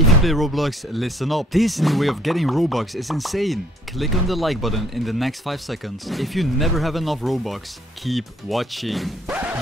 If you play Roblox, listen up. This new way of getting Robux is insane. Click on the like button in the next 5 seconds. If you never have enough Robux, keep watching.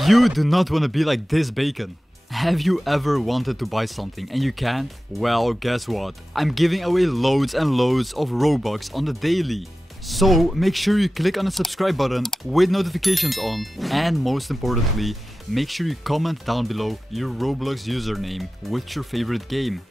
You do not want to be like this bacon. Have you ever wanted to buy something and you can't? Well, guess what? I'm giving away loads and loads of Robux on the daily. So make sure you click on the subscribe button with notifications on and most importantly, make sure you comment down below your Roblox username with your favorite game.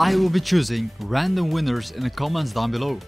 I will be choosing random winners in the comments down below.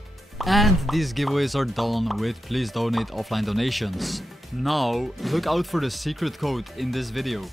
And these giveaways are done with please donate offline donations. Now, look out for the secret code in this video.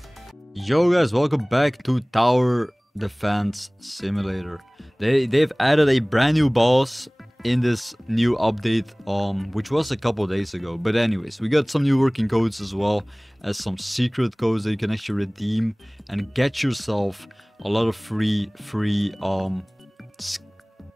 Yo guys, welcome back to Tower Defense Simulator. They, they've added a brand new boss in this new update, um, which was a couple days ago. But anyways, we got some new working codes as well as some secret codes that you can actually redeem and get yourself a lot of free, free, um,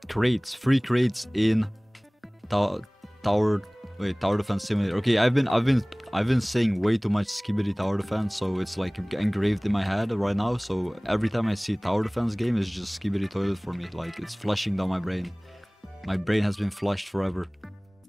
crates, free crates in Tower, wait, Tower Defense Simulator. Okay, I've been, I've been, I've been saying way too much Skibidi Tower Defense, so it's like engraved in my head right now. So every time I see Tower Defense game, it's just Skibidi Toilet for me. Like it's flushing down my brain. My brain has been flushed forever.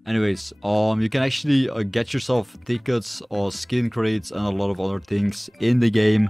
Anyways, um, you can actually uh, get yourself tickets or skin crates and a lot of other things in the game.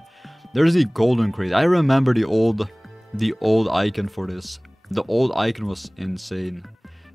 There's the golden crate. I remember the old, the old icon for this. The old icon was insane.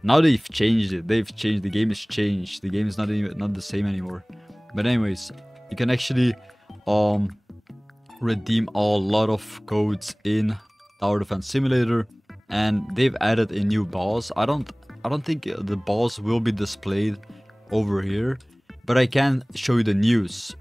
Now they've changed it. They've changed. The game has changed. The game is not even not the same anymore. But anyways, you can actually um redeem a lot of codes in Tower Defense Simulator and they've added a new boss. I don't I don't think the boss will be displayed over here, but I can show you the news.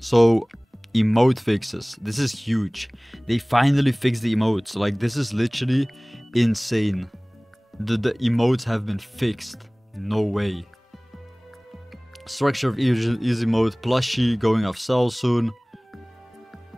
So emote fixes. This is huge. They finally fixed the emotes. Like this is literally insane. The, the emotes have been fixed. No way. Structure of easy, easy mode. Plushie going off sale soon.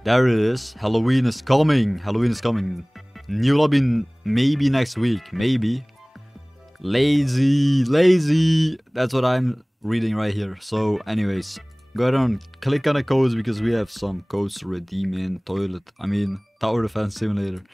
There it is. Halloween is coming. Halloween is coming. New lobby maybe next week. Maybe. Lazy. Lazy. That's what I'm reading right here. So anyways. Go ahead and click on the codes because we have some codes to redeem in toilet. I mean, Tower Defense Simulator.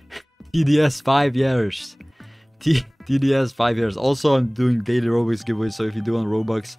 TDS 5 years. T TDS 5 years. Also, I'm doing daily Robux giveaways. So if you do want Robux,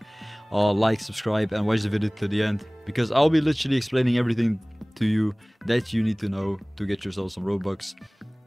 uh, like, subscribe, and watch the video to the end. Because I'll be literally explaining everything to you that you need to know to get yourself some Robux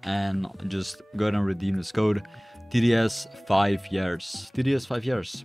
and just go ahead and redeem this code. TDS 5 years. TDS 5 years.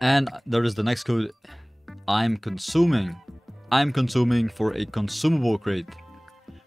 And there is the next code. I'm consuming. I'm consuming for a consumable crate.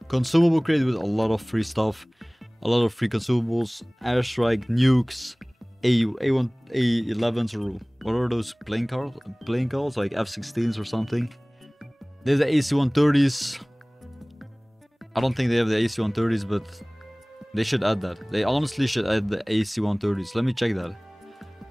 Consumable crate with a lot of free stuff. A lot of free consumables. Airstrike nukes a a1 a11s or what are those playing cards playing cards like f16s or something. There's the AC-130s. I don't think they have the AC-130s, but they should add that. They honestly should add the AC-130s. Let me check that.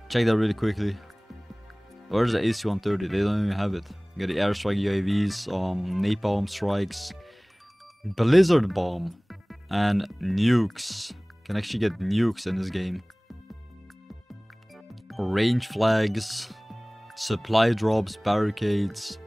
Check that really quickly. Where's the AC-130? They don't even have it. Got the airstrike UAVs, um, napalm strikes, blizzard bomb, and nukes. Can actually get nukes in this game. Range flags, supply drops, barricades,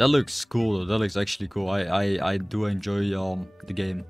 that looks cool though. That looks actually cool. I I I do enjoy um the game.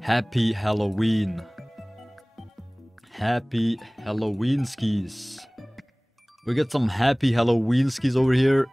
Happy Halloween. Happy Halloween skis. We got some happy Halloween skis over here.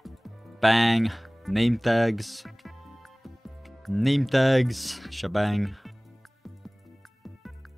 Bang. Name tags. Name tags. Shabang.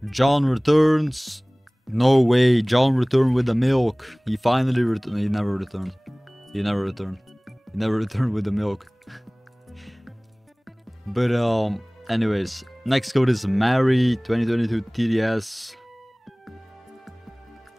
John returns. No way. John returned with the milk. He finally returned. He never returned. He never returned never return with the milk. but um, anyways, next code is Mary 2022 TDS.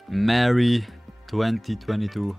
Mary 2022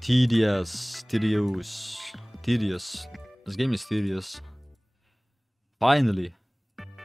TDS. Tedious. Tedious. This game is tedious. Finally.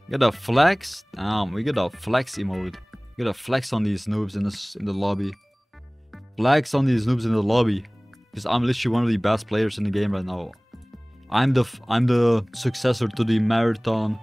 Get a flex. Damn, we get a flex emote. Get a flex on these noobs in this in the lobby. Flex on these noobs in the lobby. Because I'm literally one of the best players in the game right now. I'm the I'm the successor to the marathon,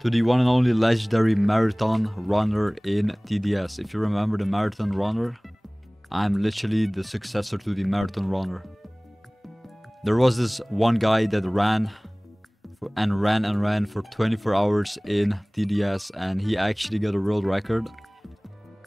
to the one and only legendary marathon runner in TDS. If you remember the marathon runner, I'm literally the successor to the marathon runner. There was this one guy that ran and ran and ran for 24 hours in TDS and he actually got a world record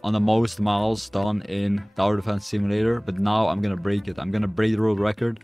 on the most miles done in Tower Defense Simulator. But now I'm gonna break it. I'm gonna break the world record,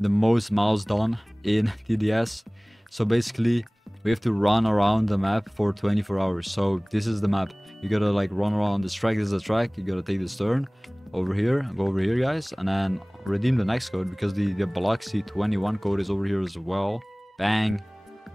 the most miles done in TDS. So basically, we have to run around the map for 24 hours. So this is the map. You gotta like run around this track. This is the track. You gotta take this turn over here. Go over here, guys, and then redeem the next code because the the Bloxy 21 code is over here as well. Bang,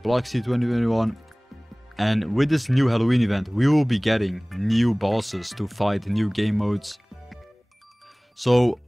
Bloxy 2021. And with this new Halloween event, we will be getting new bosses to fight, new game modes. So,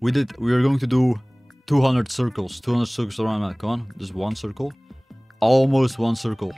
we did. We are going to do 200 circles, 200 circles around that. Come on, just one circle, almost one circle.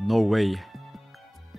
No way.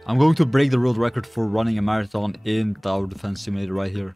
I'm going to break the world record for running a marathon in Tower Defense Simulator right here.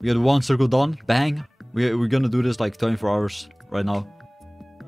We got one circle done. Bang. We, we're gonna do this like 24 hours right now.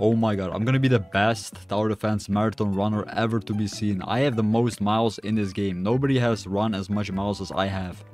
Oh my god, I'm gonna be the best tower defense marathon runner ever to be seen. I have the most miles in this game. Nobody has run as much miles as I have.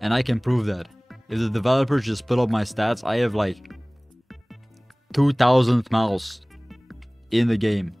And I can prove that. If the developers just put up my stats, I have like 2000 miles in the game.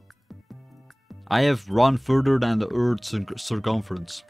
I have run further than the Earth's circumference.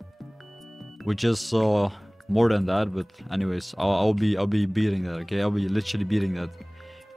Which is uh, more than that, but anyways, I'll, I'll be I'll be beating that, okay? I'll be literally beating that.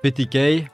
50k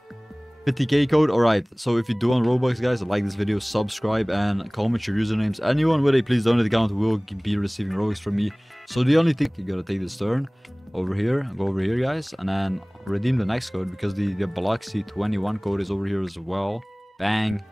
50k code. Alright so if you do on roblox guys like this video subscribe and comment your usernames. Anyone with a please donate account will be receiving robux from me. So the only thing you gotta take this turn over here go over here guys and then redeem the next code because the the bloxy 21 code is over here as well. Bang.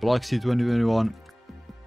Bloxy 2021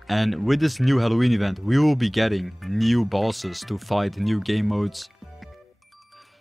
and with this new halloween event we will be getting new bosses to fight new game modes.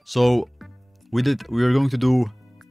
So we did we are going to do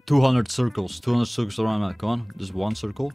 200 circles. 200 circles around that. Come on. Just one circle.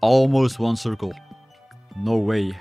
Almost one circle. No way.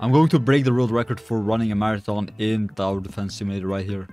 I'm going to break the world record for running a marathon in Tower Defense Simulator right here.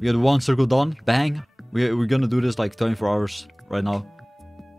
We got one circle done. Bang. We, we're gonna do this like 24 hours right now.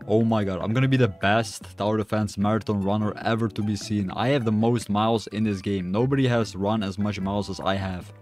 Oh my god. I'm gonna be the best Tower Defense marathon runner ever to be seen. I have the most miles in this game. Nobody has run as much miles as I have.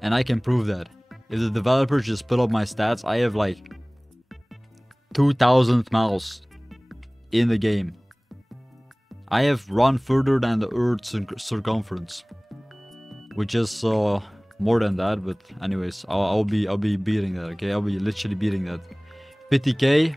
And I can prove that. If the developers just put up my stats, I have like 2000 miles in the game. I have run further than the Earth's circumference, which is uh, more than that. But anyways, I'll, I'll be I'll be beating that. Okay, I'll be literally beating that. 50k,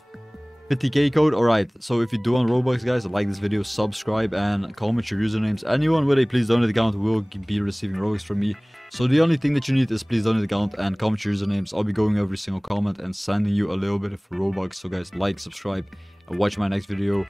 50k code. All right. So if you do on Roblox, guys, like this video, subscribe and comment your usernames. Anyone with a please donate account will be receiving Robux from me. So the only thing that you need is please donate account and comment your usernames. I'll be going every single comment and sending you a little bit of Robux. So guys, like, subscribe, and watch my next video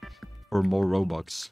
for more Robux.